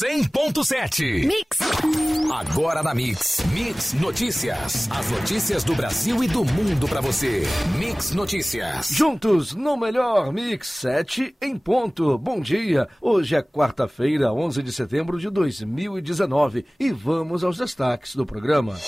100.7. Mix. Agora na Mix. Mix Notícias. As notícias do Brasil e do mundo pra você. Mix Notícias. Juntos no melhor Mix 7 em ponto. Bom dia. Hoje é quarta-feira, 11 de setembro de 2019 e vamos aos destaques do programa.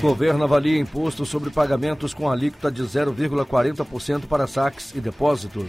Governo avalia imposto sobre pagamentos com alíquota de 0,40% para saques e depósitos.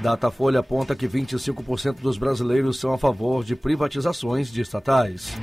Datafolha aponta que 25% dos brasileiros são a favor de privatizações de estatais.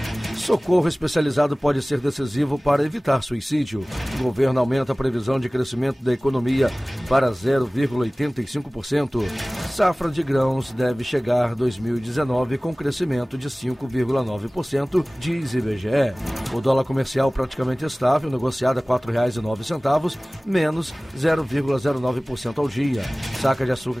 Socorro especializado pode ser decisivo para evitar suicídio. O governo aumenta a previsão de crescimento da economia para 0,85%. Safra de grãos deve chegar 2019 com crescimento de 5,9%, diz IBGE. O dólar comercial praticamente estável, negociado a R$ 4,09, menos 0,09% ao dia. Saca de açúcar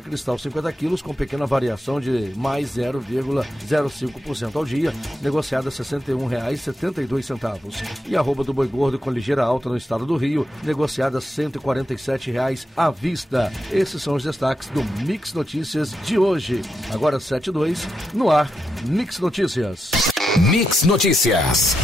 cristal 50 quilos com pequena variação de mais 0,05% ao dia, negociada a R$ 61,72. E a roupa do boi gordo com ligeira alta no estado do Rio, negociada a R$ 147,00 à vista. Esses são os destaques do Mix Notícias de hoje. Agora 72 no ar, Mix Notícias. Mix Notícias.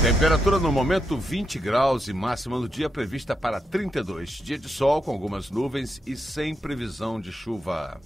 Temperatura no momento 20 graus e máxima no dia prevista para 32. Dia de sol com algumas nuvens e sem previsão de chuva.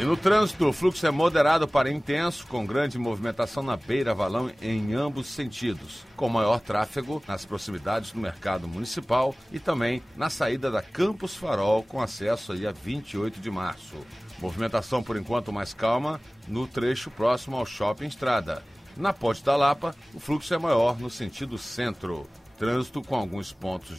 E no trânsito, o fluxo é moderado para intenso, com grande movimentação na beira valão em ambos sentidos, com maior tráfego nas proximidades do mercado municipal e também na saída da Campos Farol, com acesso aí a 28 de março. Movimentação por enquanto mais calma no trecho próximo ao Shopping Estrada. Na Ponte da Lapa, o fluxo é maior no sentido centro. Trânsito com alguns pontos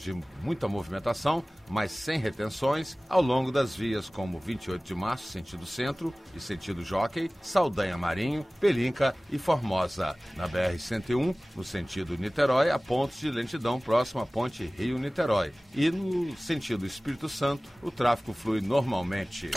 de muita movimentação, mas sem retenções, ao longo das vias como 28 de março, sentido centro e sentido Jockey, Saldanha Marinho, Pelinca e Formosa. Na BR-101, no sentido Niterói, há pontos de lentidão próximo à ponte Rio-Niterói. E no sentido Espírito Santo, o tráfego flui normalmente.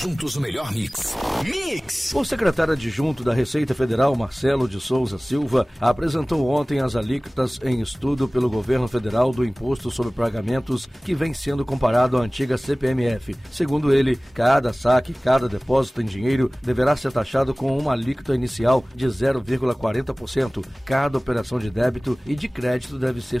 Juntos o melhor mix. Mix! O secretário adjunto da Receita Federal, Marcelo de Souza Silva, apresentou ontem as alíquotas em estudo pelo governo federal do imposto sobre pagamentos que vem sendo comparado à antiga CPMF. Segundo ele, cada saque, cada depósito em dinheiro deverá ser taxado com uma alíquota inicial de 0,40%. Cada operação de débito e de crédito deve ser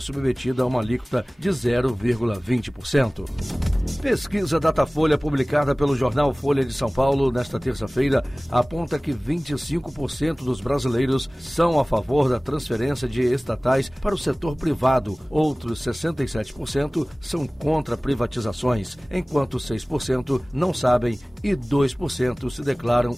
submetida a uma alíquota de 0,20%. Pesquisa Datafolha publicada pelo jornal Folha de São Paulo nesta terça-feira aponta que 25% dos brasileiros são a favor da transferência de estatais para o setor privado. Outros 67% são contra privatizações, enquanto 6% não sabem e 2% se declaram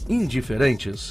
indiferentes.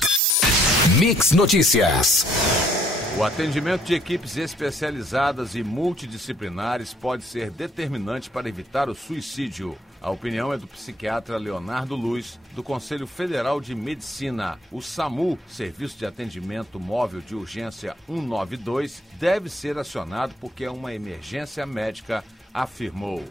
Mix Notícias. O atendimento de equipes especializadas e multidisciplinares pode ser determinante para evitar o suicídio. A opinião é do psiquiatra Leonardo Luz, do Conselho Federal de Medicina. O SAMU, Serviço de Atendimento Móvel de Urgência 192, deve ser acionado porque é uma emergência médica, afirmou.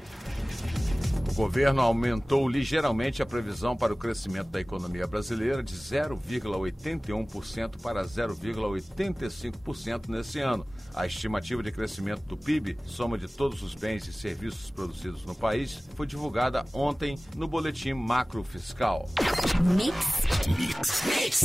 O governo aumentou ligeiramente a previsão para o crescimento da economia brasileira de 0,81% para 0,85% nesse ano. A estimativa de crescimento do PIB, soma de todos os bens e serviços produzidos no país, foi divulgada ontem no Boletim Macro Fiscal.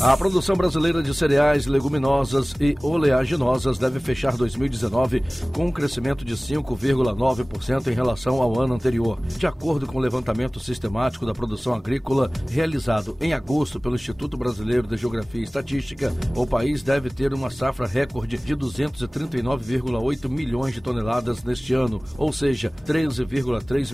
A produção brasileira de cereais, leguminosas e oleaginosas deve fechar 2019 com um crescimento de 5,9% em relação ao ano anterior, de acordo com o levantamento sistemático da produção agrícola realizado em agosto pelo Instituto Brasileiro de Geografia e Estatística. O país deve ter uma safra recorde de 239,8 milhões de toneladas neste ano, ou seja, 13,3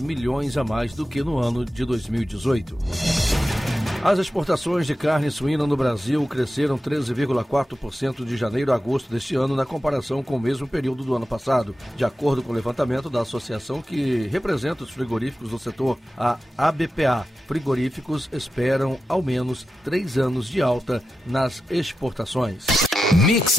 milhões a mais do que no ano de 2018. As exportações de carne suína no Brasil cresceram 13,4% de janeiro a agosto deste ano na comparação com o mesmo período do ano passado, de acordo com o levantamento da associação que representa os frigoríficos do setor, a ABPA. Frigoríficos esperam ao menos três anos de alta nas exportações. Mix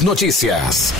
Notícias.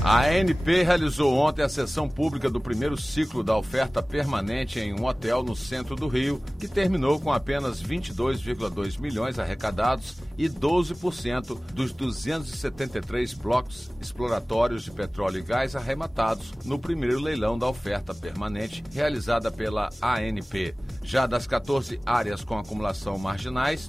A ANP realizou ontem a sessão pública do primeiro ciclo da oferta permanente em um hotel no centro do Rio, que terminou com apenas 22,2 milhões arrecadados e 12% dos 273 blocos exploratórios de petróleo e gás arrematados no primeiro leilão da oferta permanente realizada pela ANP. Já das 14 áreas com acumulação marginais,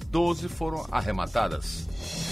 12 foram arrematadas.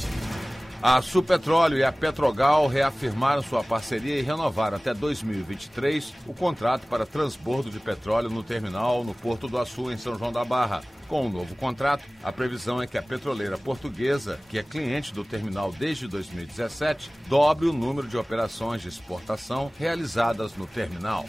A Supetróleo e a Petrogal reafirmaram sua parceria e renovaram até 2023 o contrato para transbordo de petróleo no terminal no Porto do Açu, em São João da Barra. Com o novo contrato, a previsão é que a petroleira portuguesa, que é cliente do terminal desde 2017, dobre o número de operações de exportação realizadas no terminal.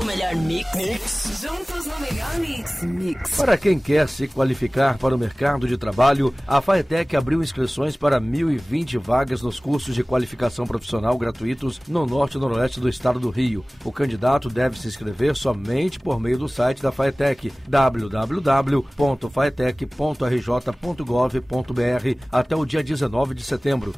O melhor mix. mix. Juntos no melhor mix. Mix. Para quem quer se qualificar para o mercado de trabalho, a Faetec abriu inscrições para 1.020 vagas nos cursos de qualificação profissional gratuitos no norte e noroeste do estado do Rio. O candidato deve se inscrever somente por meio do site da Faetec, www www.faetec.rj.gov.br até o dia 19 de setembro.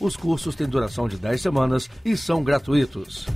Os cursos têm duração de 10 semanas e são gratuitos.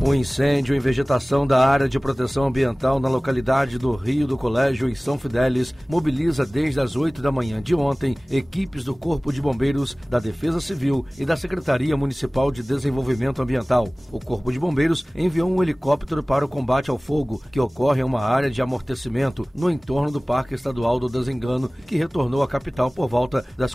Um incêndio em vegetação da área de proteção ambiental na localidade do Rio do Colégio, em São Fidélis, mobiliza desde as 8 da manhã de ontem equipes do Corpo de Bombeiros, da Defesa Civil e da Secretaria Municipal de Desenvolvimento Ambiental. O Corpo de Bombeiros enviou um helicóptero para o combate ao fogo, que ocorre em uma área de amortecimento no entorno do Parque Estadual do Desengano, que retornou à capital por volta das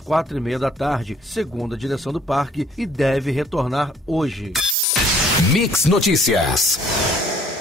quatro e meia da tarde, segundo a direção do parque, e deve retornar hoje. Mix Notícias.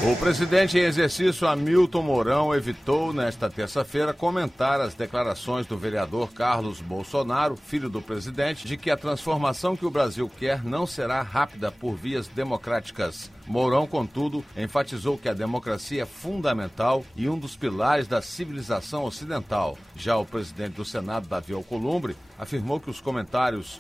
O presidente em exercício Hamilton Mourão evitou, nesta terça-feira, comentar as declarações do vereador Carlos Bolsonaro, filho do presidente, de que a transformação que o Brasil quer não será rápida por vias democráticas. Mourão, contudo, enfatizou que a democracia é fundamental e um dos pilares da civilização ocidental. Já o presidente do Senado, Davi Alcolumbre, afirmou que os comentários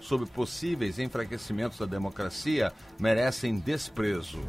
sobre possíveis enfraquecimentos da democracia merecem desprezo.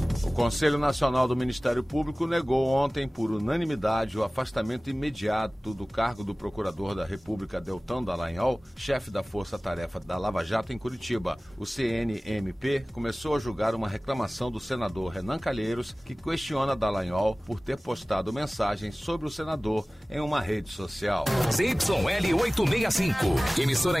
O Conselho Nacional do Ministério Público negou ontem, por unanimidade, o afastamento imediato do cargo do Procurador da República Deltan Dallagnol, chefe da Força Tarefa da Lava Jato em Curitiba. O CNMP começou a julgar uma reclamação do senador Renan Calheiros, que questiona Dallagnol por ter postado mensagens sobre o senador em uma rede social. ZYL 865, emissora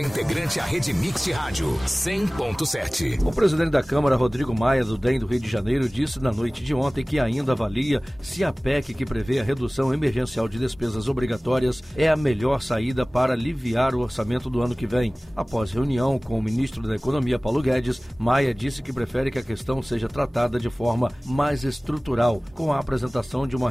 integrante à rede Mix de Rádio, 100.7. O presidente da Câmara, Rodrigo Maia, do DEM do Rio de Janeiro, disse na noite de ontem que ainda avalia se a PEC que prevê a redução emergencial de despesas obrigatórias é a melhor saída para aliviar o orçamento do ano que vem. Após reunião com o ministro da Economia, Paulo Guedes, Maia disse que prefere que a questão seja tratada de forma mais estrutural, com a apresentação de uma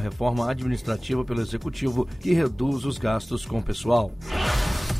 reforma administrativa pelo Executivo que reduz os gastos com o pessoal.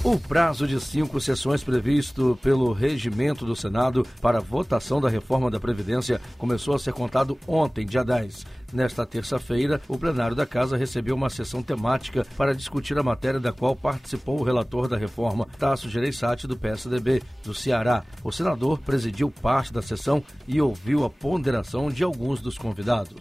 O prazo de cinco sessões previsto pelo regimento do Senado para votação da reforma da Previdência começou a ser contado ontem, dia 10. Nesta terça-feira, o plenário da Casa recebeu uma sessão temática para discutir a matéria da qual participou o relator da reforma, Tasso Gereissati, do PSDB, do Ceará. O senador presidiu parte da sessão e ouviu a ponderação de alguns dos convidados.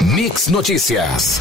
Mix Notícias.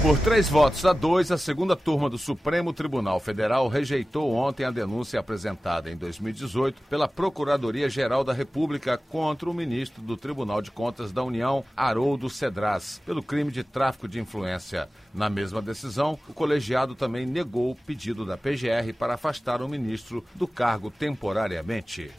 Por três votos a dois, a segunda turma do Supremo Tribunal Federal rejeitou ontem a denúncia apresentada em 2018 pela Procuradoria-Geral da República contra o ministro do Tribunal de Contas da União, Haroldo Cedras, pelo crime de tráfico de influência. Na mesma decisão, o colegiado também negou o pedido da PGR para afastar o ministro do cargo temporariamente.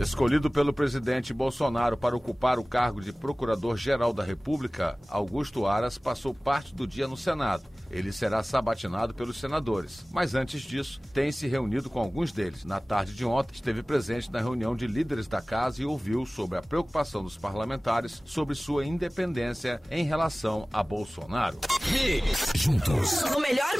Escolhido pelo presidente Bolsonaro para ocupar o cargo de Procurador-Geral da República, Augusto Aras passou parte do dia no Senado. Ele será sabatinado pelos senadores, mas antes disso, tem se reunido com alguns deles. Na tarde de ontem, esteve presente na reunião de líderes da casa e ouviu sobre a preocupação dos parlamentares sobre sua independência em relação a Bolsonaro. Mix. Juntos. No melhor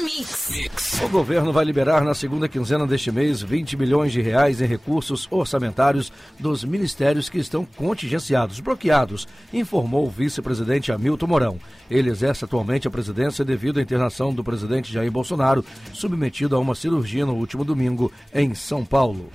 mix. mix. O governo vai liberar na segunda quinzena deste mês 20 milhões de reais em recursos orçamentários dos ministérios que estão contingenciados, bloqueados, informou o vice-presidente Hamilton Mourão. Ele exerce atualmente a presidência devido à internação do presidente Jair Bolsonaro, submetido a uma cirurgia no último domingo em São Paulo.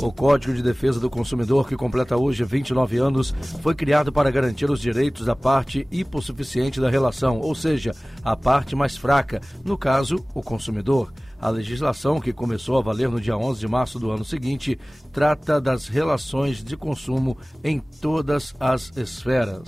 O Código de Defesa do Consumidor, que completa hoje 29 anos, foi criado para garantir os direitos da parte hipossuficiente da relação, ou seja, a parte mais fraca, no caso, o consumidor. A legislação, que começou a valer no dia 11 de março do ano seguinte, trata das relações de consumo em todas as esferas.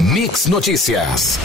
Mix Notícias.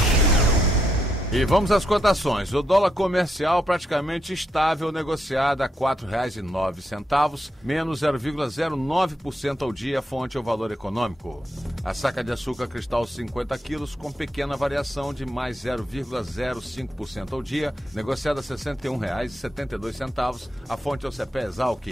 E vamos às cotações. O dólar comercial praticamente estável, negociado a R$ 4,09, menos 0,09% ao dia, fonte ao valor econômico. A saca de açúcar cristal 50 quilos, com pequena variação de mais 0,05% ao dia, negociada a R$ 61,72, a fonte ao CPE Exalc.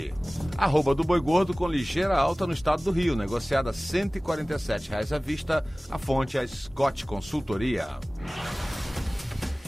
Arroba do boi gordo com ligeira alta no estado do Rio, negociada a R$ 147,00 à vista, a fonte a Scott Consultoria.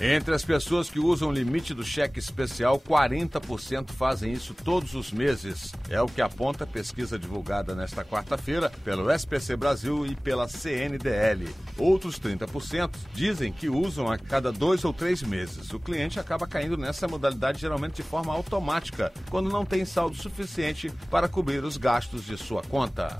Entre as pessoas que usam o limite do cheque especial, 40% fazem isso todos os meses. É o que aponta a pesquisa divulgada nesta quarta-feira pelo SPC Brasil e pela CNDL. Outros 30% dizem que usam a cada dois ou três meses. O cliente acaba caindo nessa modalidade geralmente de forma automática, quando não tem saldo suficiente para cobrir os gastos de sua conta.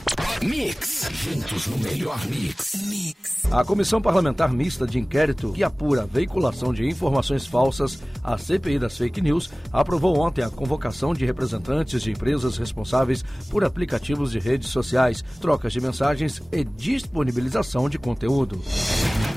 Mix. Juntos no melhor mix. Mix. A Comissão Parlamentar Mista de Inquérito, que apura a veiculação de informações falsas, a CPI das Fake News, aprovou ontem a convocação de representantes de empresas responsáveis por aplicativos de redes sociais, trocas de mensagens e disponibilização de conteúdo.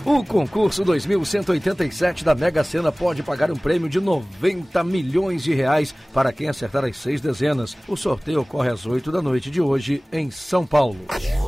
O concurso 2187 da Mega Sena pode pagar um prêmio de 90 milhões de reais para quem acertar as seis dezenas. O sorteio ocorre às 8 da noite de hoje em São Paulo.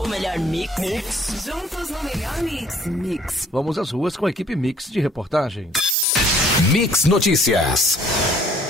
O melhor mix. mix. Juntos no melhor mix. Mix. Vamos às ruas com a equipe Mix de reportagem. Mix Notícias.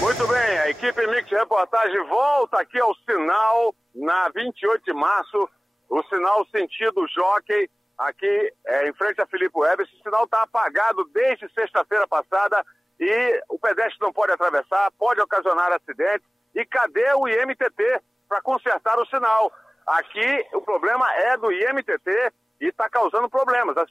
Muito bem, a equipe Mix de reportagem volta aqui ao sinal na 28 de março. O sinal sentido Jockey, aqui é, em frente a Felipe Web. Esse sinal está apagado desde sexta-feira passada e o pedestre não pode atravessar, pode ocasionar acidentes. E cadê o IMTT para consertar o sinal? Aqui o problema é do IMTT e está causando problemas. As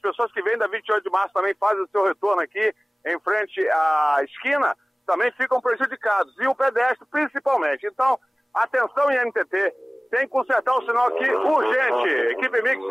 pessoas que vêm da 28 de março também fazem o seu retorno aqui em frente à esquina também ficam prejudicados. E o pedestre principalmente. Então, atenção IMTT, tem que consertar o sinal aqui urgente. Equipe Mix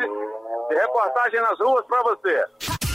de reportagem nas ruas para você.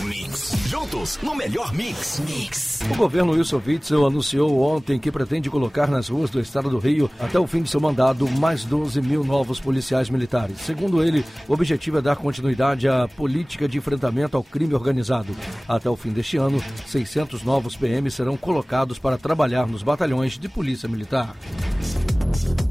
Mix. Juntos no melhor mix. Mix. O governo Wilson Witzel anunciou ontem que pretende colocar nas ruas do estado do Rio, até o fim de seu mandado, mais 12 mil novos policiais militares. Segundo ele, o objetivo é dar continuidade à política de enfrentamento ao crime organizado. Até o fim deste ano, 600 novos PMs serão colocados para trabalhar nos batalhões de polícia militar.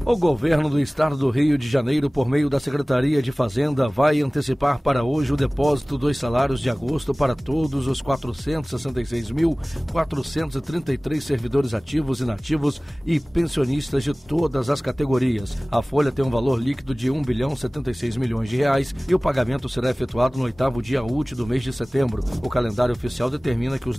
O governo do estado do Rio de Janeiro, por meio da Secretaria de Fazenda, vai antecipar para hoje o depósito dos salários de agosto para todos os 466.433 servidores ativos, inativos e pensionistas de todas as categorias. A folha tem um valor líquido de 1 bilhão 76 milhões de reais e o pagamento será efetuado no oitavo dia útil do mês de setembro. O calendário oficial determina que os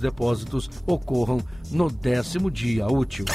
depósitos ocorram no décimo dia útil.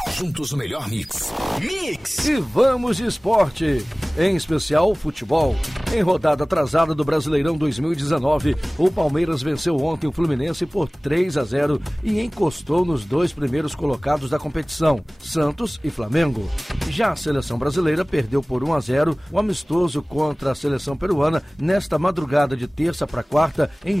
Juntos o melhor mix. Mix! E vamos de esporte, em especial futebol. Em rodada atrasada do Brasileirão 2019, o Palmeiras venceu ontem o Fluminense por 3 a 0 e encostou nos dois primeiros colocados da competição, Santos e Flamengo. Já a seleção brasileira perdeu por 1 a 0 o amistoso contra a seleção peruana nesta madrugada de terça para quarta, em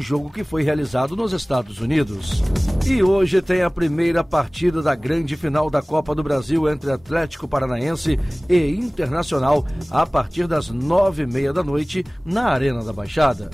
jogo que foi realizado nos Estados Unidos. E hoje tem a primeira partida da grande final da Copa do Brasil entre Atlético Paranaense e Internacional a partir das nove e meia da noite na Arena da Baixada.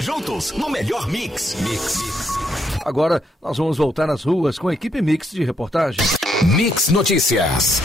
Juntos no melhor mix. Mix. Agora nós vamos voltar às ruas com a equipe Mix de reportagem. Mix Notícias.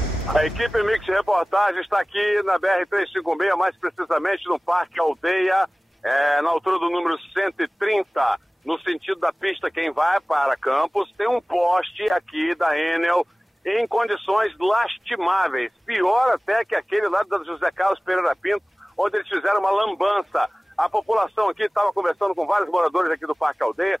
A equipe Mix de reportagem está aqui na BR-356, mais precisamente no Parque Aldeia, é, na altura do número 130, no sentido da pista quem vai para Campos. Tem um poste aqui da Enel em condições lastimáveis, pior até que aquele lá da José Carlos Pereira Pinto, onde eles fizeram uma lambança. A população aqui estava conversando com vários moradores aqui do Parque Aldeia,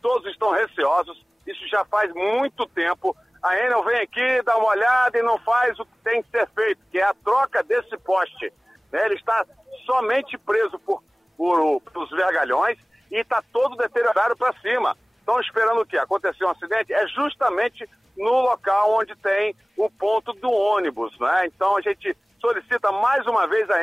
todos estão receosos, isso já faz muito tempo. A Enel vem aqui, dá uma olhada e não faz o que tem que ser feito, que é a troca desse poste. Né? Ele está somente preso por, por, por os vergalhões e está todo deteriorado para cima. Estão esperando o quê? Acontecer um acidente? É justamente no local onde tem o ponto do ônibus, né? Então a gente solicita mais uma vez a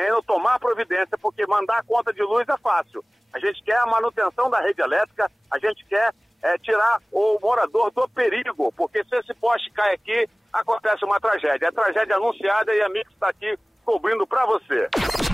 Enel tomar providência, porque mandar a conta de luz é fácil. A gente quer a manutenção da rede elétrica, a gente quer é, tirar o morador do perigo, porque se esse poste cai aqui, acontece uma tragédia. É tragédia anunciada e a Mix está aqui cobrindo para você.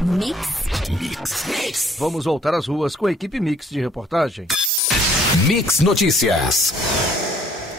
Mix. Mix. Mix. Vamos voltar às ruas com a equipe Mix de reportagem. Mix Notícias.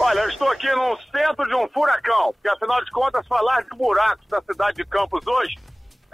Olha, eu estou aqui no centro de um furacão, porque afinal de contas, falar de buracos da cidade de Campos hoje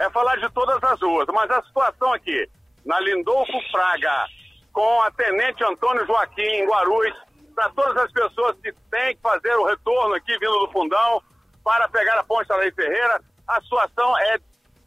é falar de todas as ruas. Mas a situação aqui, na Lindolfo Fraga, com a Tenente Antônio Joaquim, em Guarulhos, para todas as pessoas que têm que fazer o retorno aqui vindo do fundão para pegar a ponte Lei Ferreira, a situação é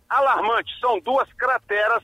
alarmante. São duas crateras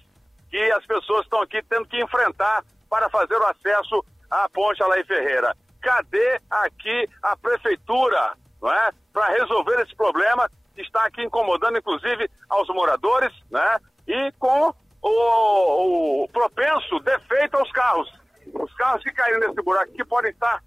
que as pessoas estão aqui tendo que enfrentar para fazer o acesso à ponte Alaí Ferreira. Cadê aqui a prefeitura, não é? Para resolver esse problema que está aqui incomodando, inclusive, aos moradores, né? E com o, o propenso defeito aos carros. Os carros que caíram nesse buraco aqui podem estar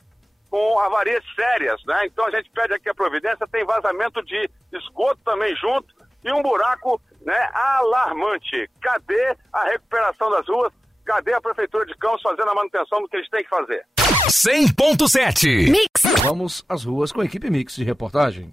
com avarias sérias, né? Então a gente pede aqui a providência, tem vazamento de esgoto também junto e um buraco, né, alarmante. Cadê a recuperação das ruas? Cadê a prefeitura de Campos fazendo a manutenção do que eles têm que fazer? 100.7 Mix. Vamos às ruas com a equipe Mix de reportagem.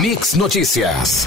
Mix Notícias.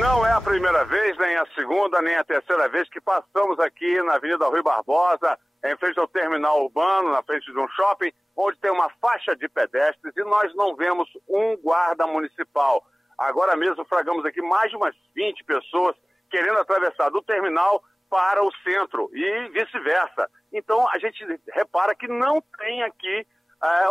Não é a primeira vez, nem a segunda, nem a terceira vez que passamos aqui na Avenida Rui Barbosa, em frente ao terminal urbano, na frente de um shopping, onde tem uma faixa de pedestres e nós não vemos um guarda municipal. Agora mesmo fragamos aqui mais de umas 20 pessoas querendo atravessar do terminal para o centro e vice-versa. Então a gente repara que não tem aqui é,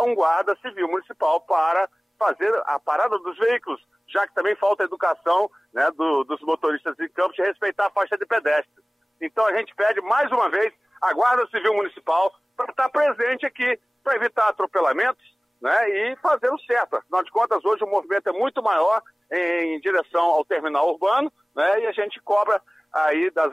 um guarda civil municipal para fazer a parada dos veículos já que também falta educação né, do, dos motoristas de campos de respeitar a faixa de pedestre. Então a gente pede mais uma vez a Guarda Civil Municipal para estar presente aqui, para evitar atropelamentos né, e fazer o certo. Afinal de contas, hoje o movimento é muito maior em, em direção ao terminal urbano né, e a gente cobra aí das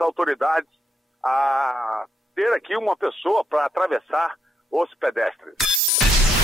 autoridades a ter aqui uma pessoa para atravessar os pedestres.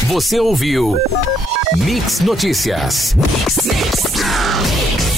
Você ouviu Mix Notícias. Mix, mix, mix.